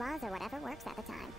Laws or whatever works at the time.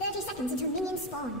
30 seconds until minions spawn.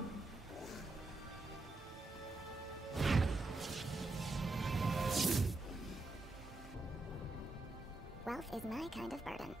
Wealth is my kind of burden.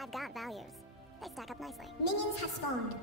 I've got values. They stack up nicely. Minions have spawned.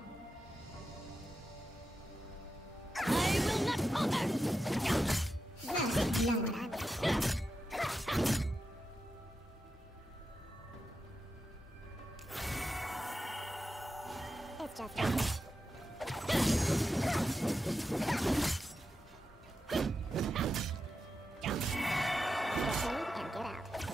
I will not falter! First What blood.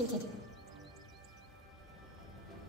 Executed.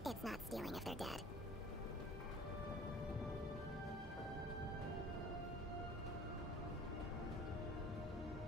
It's not stealing if they're dead.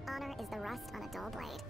Honor is the rust on a dull blade.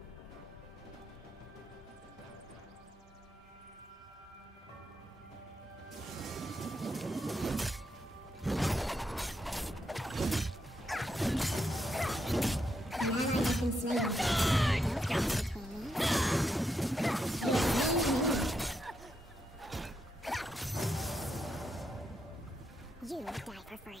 You die for free.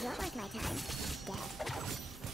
You're worth my time. Dead.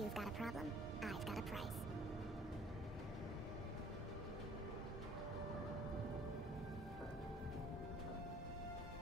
You've got a problem, I've got a price.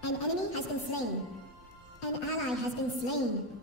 An enemy has been slain. An ally has been slain.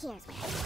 Here's where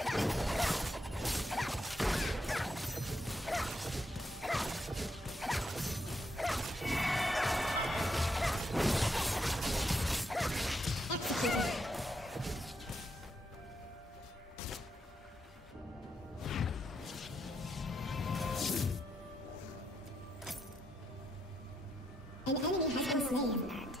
bought.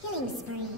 Killing spree.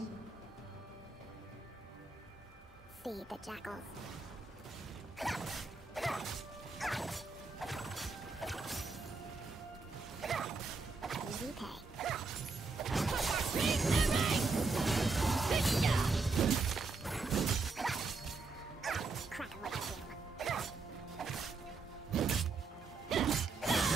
Feed the jackals.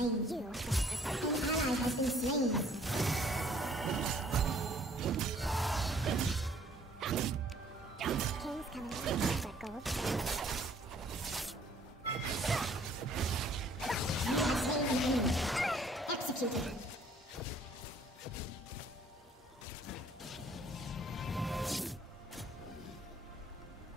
Slain. You die for free. An ally has been slain.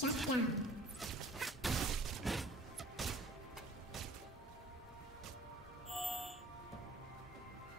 Shut down.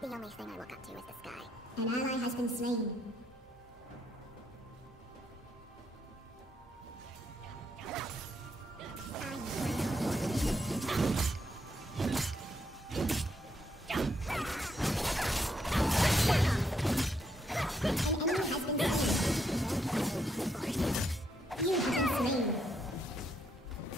The only thing I look up to is the sky. An ally has been slain.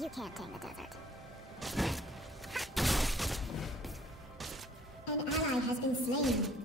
You can't tame the desert. An ally has been slain.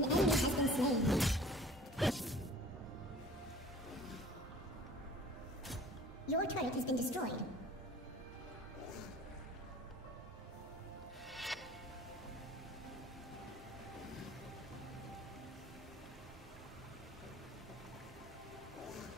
An enemy has been slain. Your turret has been destroyed.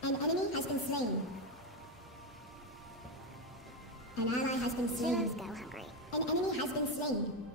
An enemy has been slain. An ally has been slain. Heroes go hungry. An enemy has been slain.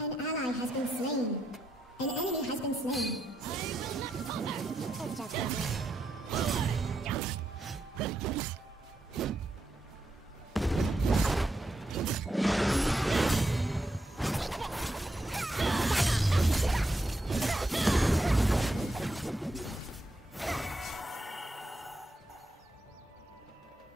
An ally has been slain. An enemy has been slain. I will not.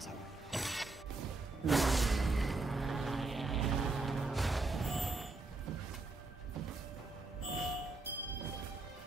for.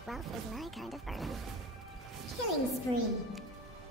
Wealth is my kind of burden. Killing spree.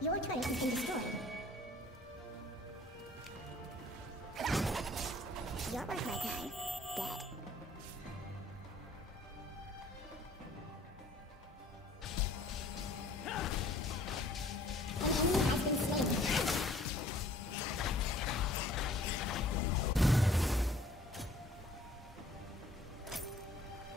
Your turret has been destroyed. Your work, my guy.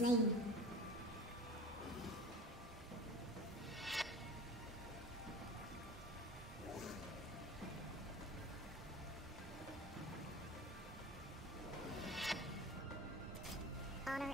Honor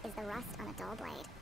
is the rust on a dull blade.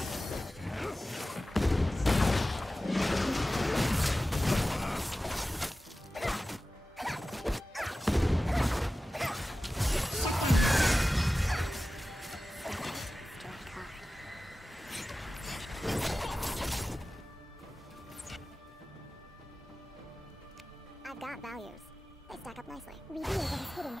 values. They stack up nicely. Reveal what is hidden.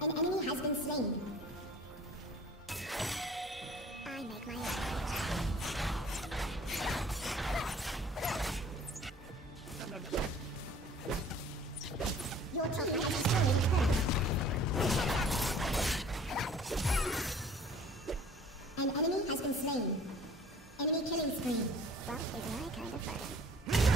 An enemy has been slain. I make my own.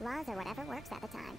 Laws are whatever works at the time.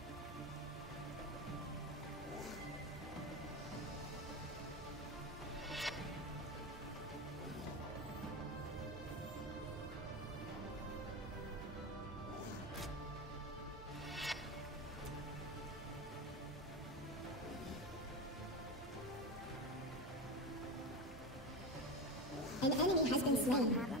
Has a slain. problem?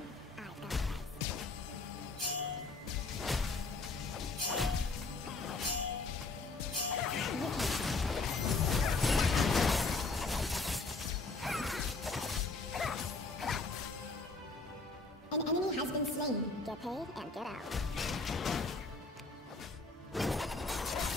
An enemy has been slain. get paid and get out.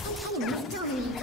An enemy is dominating.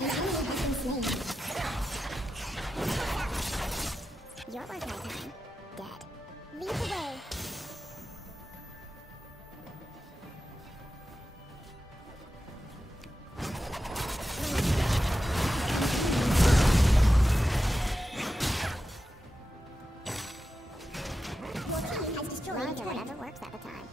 An enemy has.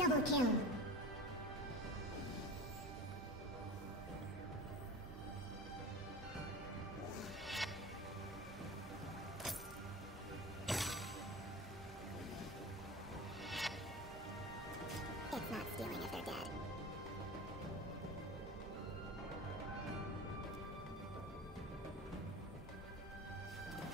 Double kill. It's not stealing if they're dead.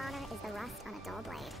Honor is the rust on a dull blade.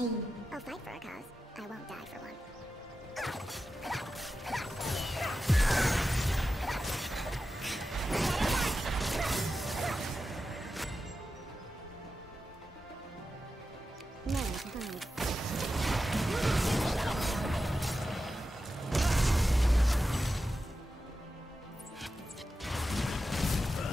I'll fight for a cause. I won't die for one.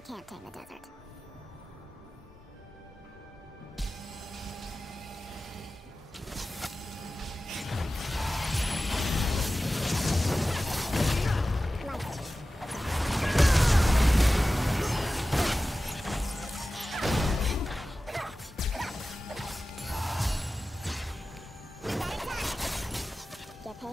You can't tame the desert.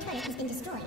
Turret has been destroyed.